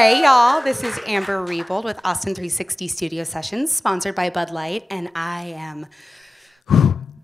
Hey y'all, this is Amber Rebold with Austin 360 Studio Sessions, sponsored by Bud Light, and I am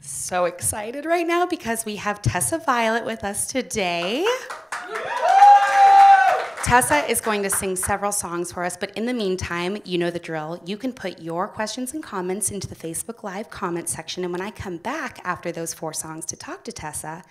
so excited right now because we have Tessa Violet with us today. Tessa is going to sing several songs for us, but in the meantime, you know the drill. You can put your questions and comments into the Facebook Live comment section, and when I come back after those four songs to talk to Tessa,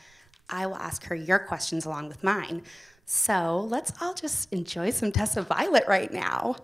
I will ask her your questions along with mine. So let's all just enjoy some Tessa Violet right now.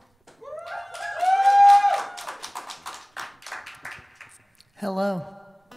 Hello.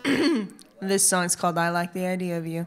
this song's called I Like the Idea of You.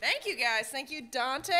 Thank you. Guys. Thank you, Dante.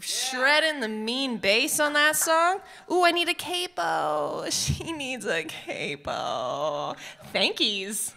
Shredding the mean bass on that song. Ooh, I need a capo. She needs a capo. Thank yous.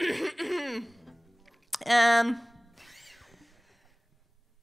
um,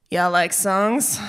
y'all like songs?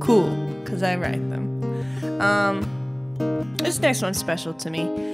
Cool, because I write them. Um, this next one's special to me.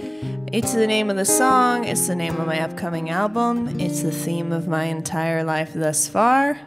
It's the name of the song, it's the name of my upcoming album, it's the theme of my entire life thus far.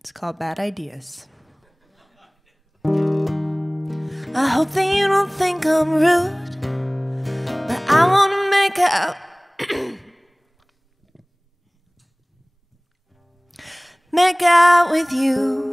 It's called Bad Ideas. I hope that you don't think I'm rude, but I wanna make out. make out with you,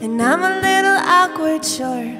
and I'm a little awkward, sure,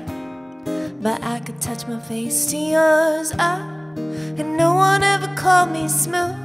but I could touch my face to yours. Oh, and no one ever called me smooth.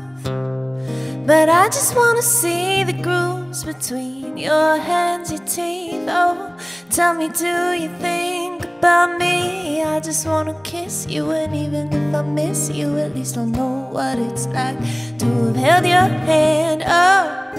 But I just wanna see the grooves between your hands, your teeth. Oh, tell me, do you think about me? I just wanna kiss you, and even if I miss you, at least I'll know what it's like to have held your hand. Oh,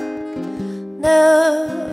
no,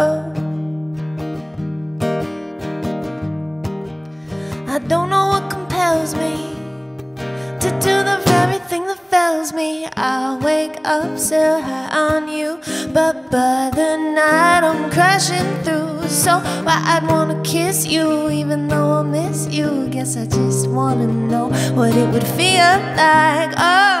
so high on you, but by the night I'm crashing through. So why I'd wanna kiss you, even though I miss you. Guess I just wanna know what it would feel like. Oh,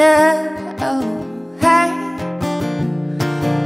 no, oh, hey,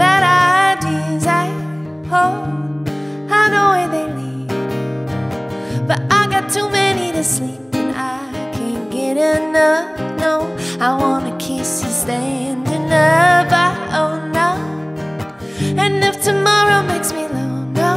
bad ideas, I hope I know where they lead. But I got too many to sleep and I can't get enough. No, I wanna kiss you standing up. I, oh no. And if tomorrow makes me no,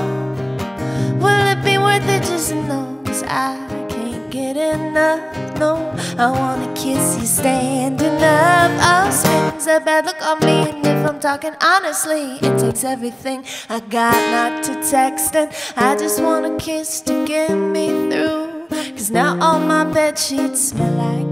will it be worth it just to know? 'Cause I can't get enough. No, I wanna kiss you standing up. Oh, spins a bad look on me, and if I'm talking honestly, it takes everything I got not to text, and I just want a kiss to get me through. Cause now all my bed sheets smell like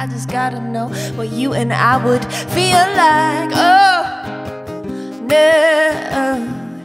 I just gotta know what you and I would feel like. Oh, no,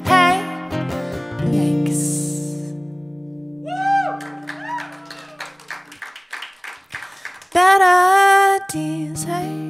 hey, yikes. Bad ideas, hey.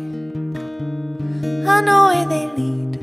I know where they lead.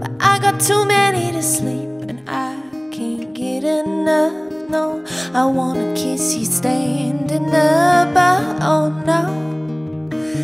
But I got too many to sleep and I can't get enough. I wanna kiss you standing up. I- Oh no.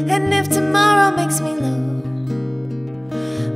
And if tomorrow makes me low,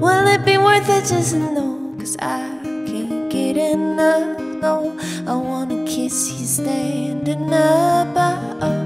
will it be worth it just to know? Cause I can't get enough. No, I wanna kiss you standing up. I- Oh.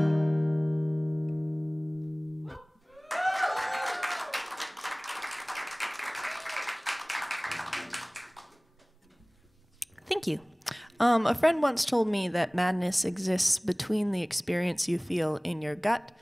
Um, a friend once told me that madness exists between the experience you feel in your gut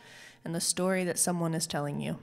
and the story that someone is telling you.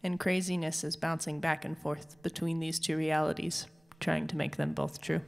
And craziness is bouncing back and forth between these two realities, trying to make them both true.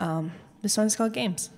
Um, this one's called Games.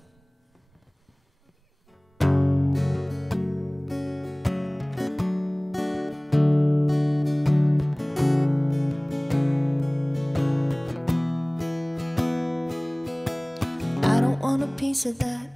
Want a piece of that.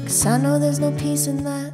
Cause I know there's no peace in that.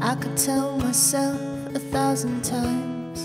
I could tell myself a thousand times.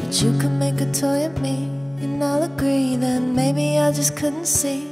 But you could make a toy of me, and I'll agree that maybe I just couldn't see.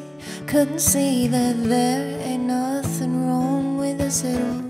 Couldn't see that there ain't nothing wrong with us at all.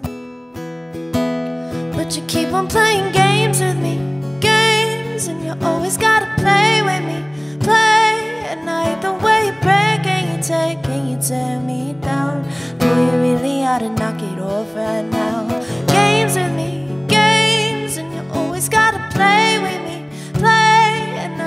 But you keep on playing games with me, games, and you always gotta play with me, And I the way you break and you take can you tear me down. Do you really ought to knock it off right now? Games with me, games, and you always gotta play with me, play.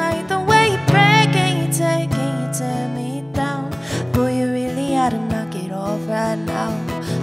I hate the way you break and you take can you tear me down. Boy, you really ought to knock it off right now.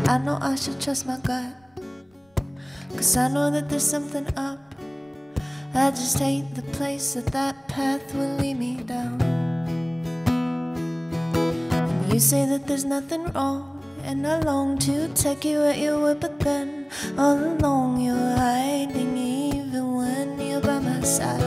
I know I should trust my gut. Cause I know that there's something up. I just hate the place that that path will lead me down. You say that there's nothing wrong, and I long to take you at your word, but then all along you're hiding, even when you're by my side.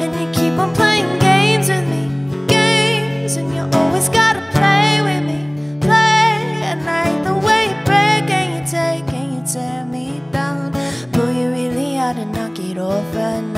And you keep on playing games with me, games, and you always gotta play with me, play. And hate the way you break and you take and you tear me down. Boy, you really ought to knock it off.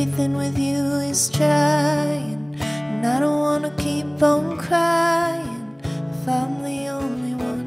Everything with you is trying. And I don't wanna keep on crying if I'm the only one.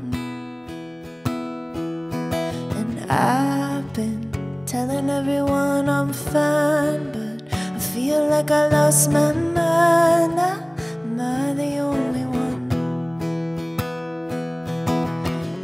And I've been telling everyone I'm fine, but I feel like I lost my mind. Am I the only one?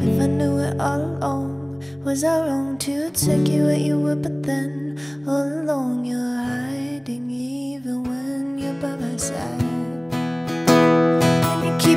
If I knew it all along, was I wrong to take you at your word? But then all along you're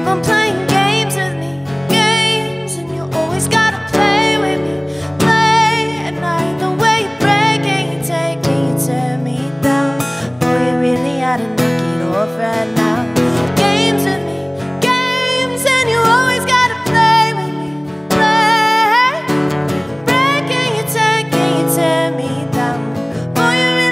keep on playing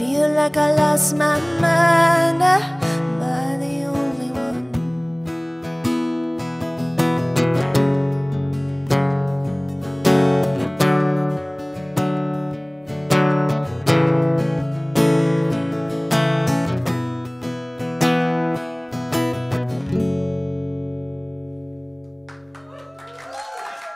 feel like I lost my mind. Am I the only one?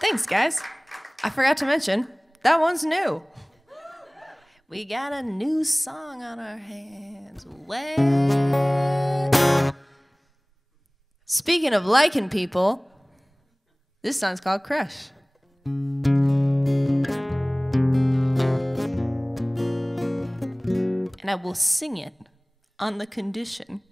Thanks, guys. I forgot to mention, that one's new. We got a new song on our hands. Well, speaking of liking people, this song's called Crush. And I will sing it on the condition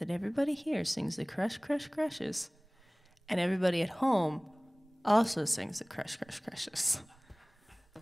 that everybody here sings the Crush, Crush, Crushes, and everybody at home also sings the Crush, Crush, Crushes.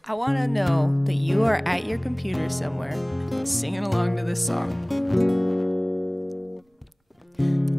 I want to know that you are at your computer somewhere singing along to this song.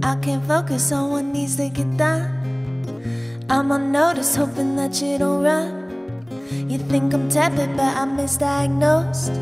I can't focus on what needs to get done. I'm on notice, hoping that you don't run. You think I'm tepid, but I'm misdiagnosed.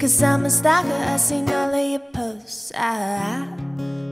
Cause I'm a stalker, I seen all of your posts. Ah,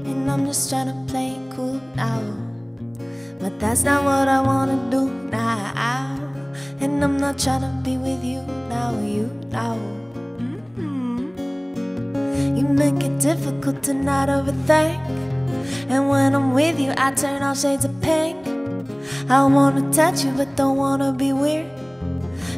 and I'm just trying to play cool now. But that's not what I wanna do now. And I'm not trying to be with you now, you now. You make it difficult to not overthink. And when I'm with you, I turn all shades of pink. I wanna touch you, but don't wanna be weird.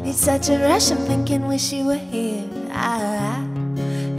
It's such a rush, I'm thinking, wish you were here. Ah,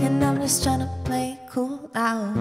and I'm just trying to play cool now.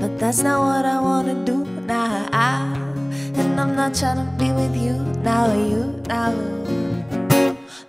But that's not what I wanna do now. I'm not trying to be with you now, you now.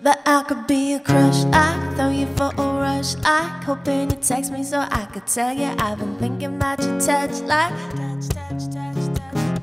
But I could be a crush, I throw you for a rush. Like hoping you text me so I could tell you I've been thinking about your touch, like touch, touch, touch, touch.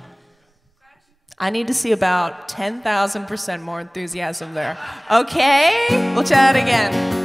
I need to see about 10,000% more enthusiasm there. Okay? We'll chat again.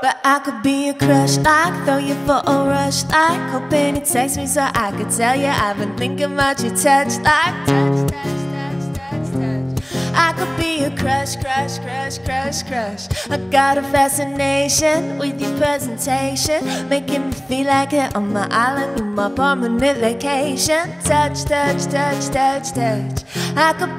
But I could be a crush, like throw you for a rush, like hoping you text me so I could tell you I've been thinking about your touch, like touch, touch, touch, touch, touch. I could be a crush, crush, crush, crush, crush. I got a fascination with your presentation, making me feel like it on my island, on my permanent vacation. Touch, touch, touch, touch, touch. I could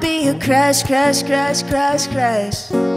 be a crush, crush, crush, crush, crush.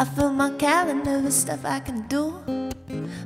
I fill my calendar with stuff I can do.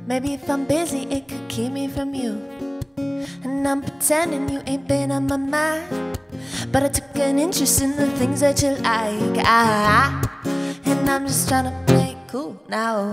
Maybe if I'm busy, it could keep me from you. And I'm pretending you ain't been on my mind. But I took an interest in the things that you like. Ah, and I'm just trying to play cool now.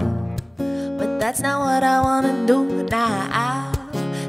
But that's not what I wanna do now.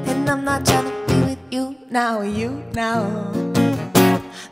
And I'm not trying to be with you now, you now.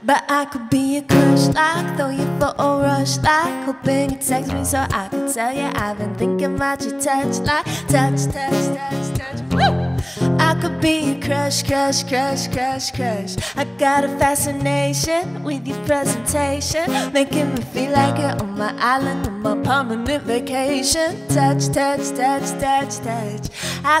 But I could be a crush, like throw you for a rush, like hoping you text me so I could tell you I've been thinking about your touch, like touch, touch, touch, touch. Woo! I could be a crush, crush, crush, crush, crush. I got a fascination with your presentation, making me feel like you're on my island on my permanent vacation. Touch, touch, touch, touch, touch. I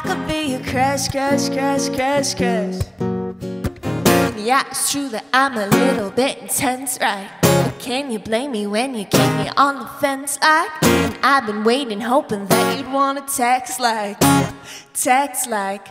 could be a crush, crush, crush, crush, crush. Yeah, it's true that I'm a little bit intense, right? But can you blame me when you keep me on the fence like? And I've been waiting, hoping that you'd wanna text like, text like,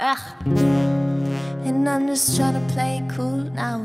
ugh. And I'm just trying to play cool now.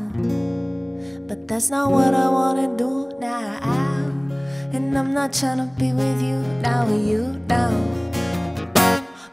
But that's not what I wanna do now. And I'm not trying to be with you now, you now.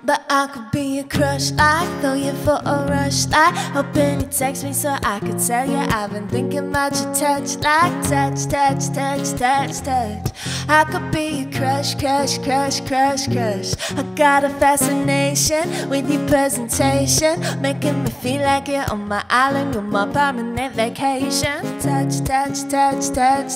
But I could be your crush, like throw you for a rush, like hoping you text me so I could tell you I've been thinking about your touch, like touch, touch, touch, touch, touch. I could be your crush, crush, crush, crush, crush. I got a fascination with your presentation, making me feel like you're on my island on my permanent vacation. Touch, touch, touch, touch,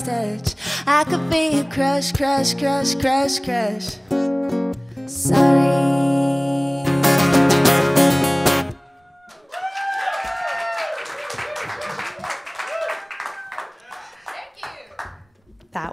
touch. I could be your crush, crush, crush, crush, crush. Sorry.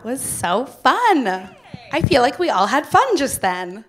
Was so fun. I feel like we all had fun just then.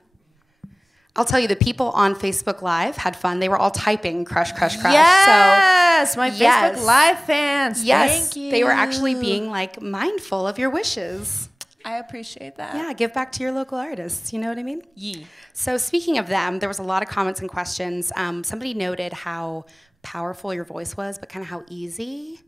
I'll tell you, the people on Facebook Live had fun. They were all typing crush, crush, crush. Yes, my Facebook yes. Live fans. Yes, Thank you. they were actually being like mindful of your wishes. I appreciate that. Yeah, give back to your local artists. You know what I mean? Yee. So, speaking of them, there was a lot of comments and questions. Um, somebody noted how powerful your voice was, but kind of how easy.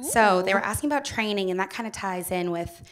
So, they were asking about training, and that kind of ties in with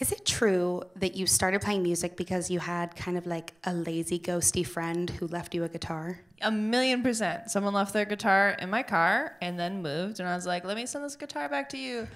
is it true that you started playing music because you had kind of like a lazy, ghosty friend who left you a guitar? A million percent. Someone left their guitar in my car and then moved, and I was like, "Let me send this guitar back to you."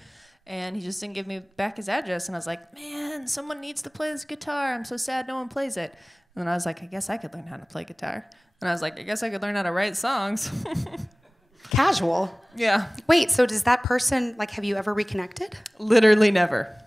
And he just didn't give me back his address, and I was like, "Man, someone needs to play this guitar. I'm so sad no one plays it." And then I was like, "I guess I could learn how to play guitar." And I was like, "I guess I could learn how to write songs." Casual. yeah, Wait, so does that person, like, have you ever reconnected? literally never.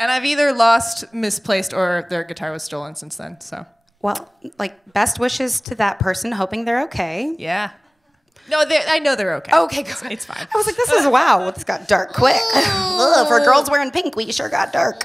And I've either lost, misplaced, or their guitar was stolen since then. So Well, like, best wishes to that person, hoping they're okay. yeah. No, I know they're okay. Okay, good. It's fine. I was like, this is wow. This got dark quick. Ugh, for girls wearing pink, we sure got dark.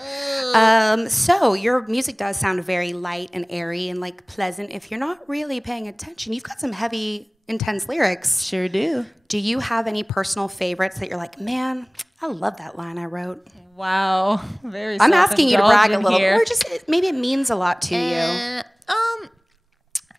Um, so your music does sound very light and airy and like pleasant. If you're not really paying attention, you've got some heavy, intense lyrics. Sure do. Do you have any personal favorites that you're like, man, I love that line I wrote? Wow, very. I'm asking you to brag a little, here. or just maybe it means a lot to you. Uh, um,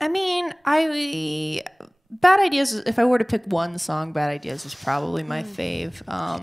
I mean, I bad ideas. If I were to pick one song, bad ideas is probably my fave. Um,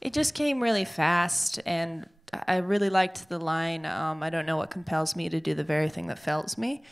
it just came really fast, and I really liked the line. Um, I don't know what compels me to do the very thing that fails me,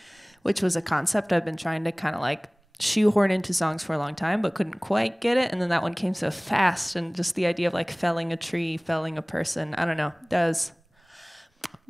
which was a concept I've been trying to kind of like shoehorn into songs for a long time, but couldn't quite get it. And then that one came so fast, and just the idea of like felling a tree, felling a person. I don't know, does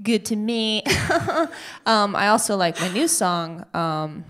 good to me. um, I also like my new song. Um,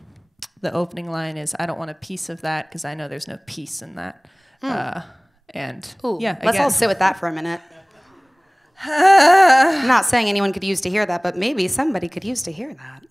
the opening line is, "I don't want a piece of that" because I know there's no peace in that. Uh, and. Ooh, yeah, let's all sit with that for a minute. I'm not saying anyone could use to hear that, but maybe somebody could use to hear that.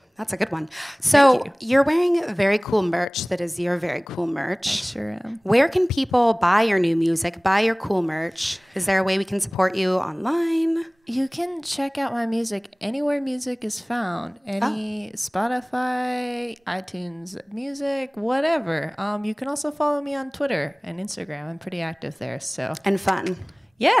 That's a good one. So you. you're wearing very cool merch that is your very cool merch. sure am. Where can people buy your new music, buy your cool merch? Is there a way we can support you online? You can check out my music anywhere music is found. Any Spotify, iTunes Music, whatever. Um, you can also follow me on Twitter and Instagram. I'm pretty active there. So And fun. yeah,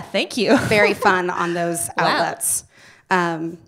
thank you. Very fun on those Wow. outlets. Um,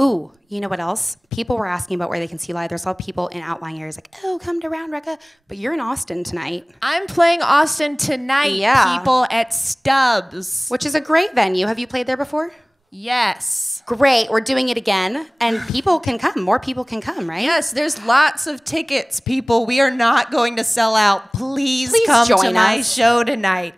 ooh, you know what else? People were asking about where they can see live. There's a lot of people in outlying areas like, oh, come to Round Rock. But you're in Austin tonight. I'm playing Austin tonight, Yeah. people at Stubb's. which is a great venue. Have you played there before? Yes. Great. We're doing it again, and people can come. More people can come, right? Yes, there's lots of tickets, people. We are not going to sell out. Please, Please come to join my show tonight.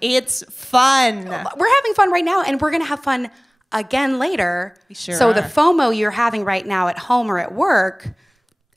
It's fun. We're having fun right now, and we're going to have fun again later. Sure so the. FOMO you're having right now at home or at work,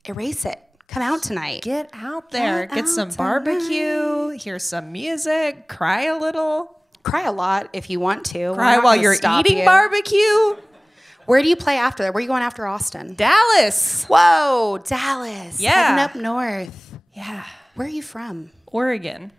erase it. Come out tonight. Get out there, Get get, some out barbecue, hear some music, cry a little, Cry a lot if you want to. Cry while you're eating you. barbecue. Where do you play after that? Where are you going after Austin? Dallas. Whoa, Dallas. Yeah. Heading up north. Yeah. Where are you from? Oregon.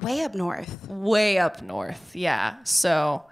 Way up north. Way up north. Yeah. So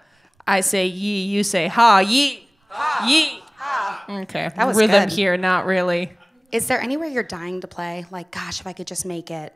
I say ye, you say ha, ye. ha. Ye. Ha. Okay. That was Rhythm good. here, not really. Is there anywhere you're dying to play? Like, gosh, if I could just make it.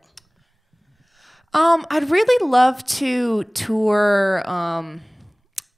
Um, I'd really love to tour um,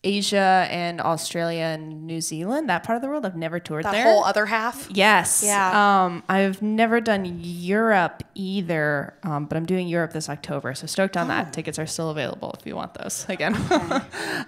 Asia and Australia and New Zealand. That part of the world, I've never toured there. The there. whole other half? yes. Yeah. Um, I've never done Europe either, um, but I'm doing Europe this October, so stoked on Oh. that. Tickets are still available if you want those. Again,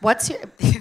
What's your.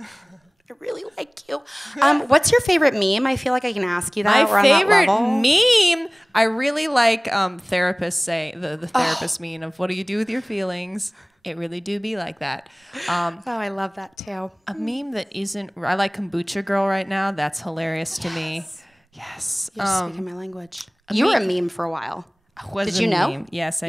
I really like you. Um, what's your favorite meme? I feel like I can ask you that. My that favorite level. meme. I really like um, therapists say the the therapist meme of what do you do with your feelings. It really do be like that. Um, Oh, I love that too. a meme that isn't. I like kombucha girl right now. That's hilarious to me. Yes. You're Um, speaking my language. You were a meme- for a while. was Did a you know? meme. Yes. I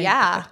Yeah.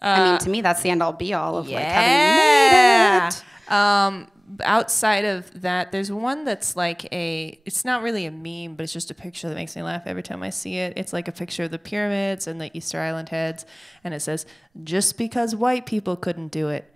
I mean, to me, that's the end all be all of like having Yeah. made it. Um, outside of that, there's one that's like a. It's not really a meme, but it's just a picture that makes me laugh every time I see it. It's like a picture of the pyramids and the Easter Island heads, and it says, "Just because white people couldn't do it,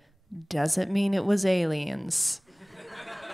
doesn't mean it was aliens."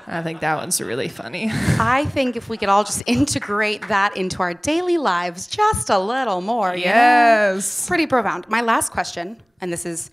I think that one's really funny. I think if we could all just integrate that into our daily lives just a little more, you know? yes. pretty profound. My last question, and this is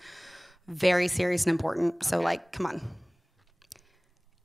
very serious and important, so like, come on.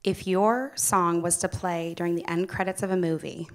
If your song was to play during the end credits of a movie,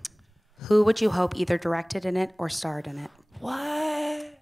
who would you hope either directed in it or starred in it? What?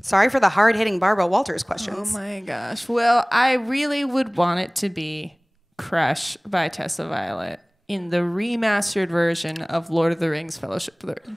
Sorry for the hard hitting Barbara Walters questions. Oh my gosh. Well, I really would want it to be Crush by Tessa Violet in the remastered version of Lord of the Rings Fellowship of the Ring.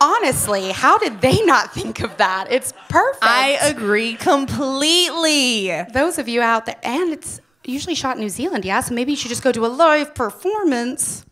Honestly, how did they not think of that? It's perfect. I agree completely. Those of you out there, and it's usually shot in New Zealand, yeah, so maybe you should just go do a live performance.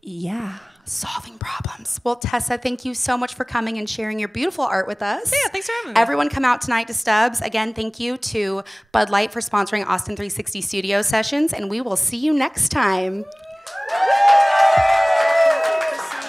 Yeah. solving problems. Well, Tessa, thank you so much for coming and sharing your beautiful art with us. Yeah, thanks for having me. Everyone come out tonight to Stubb's. Again, thank you to Bud Light for sponsoring Austin 360 Studio Sessions, and we will see you next time.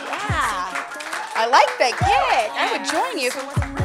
Yeah. I like that gig. I would join you.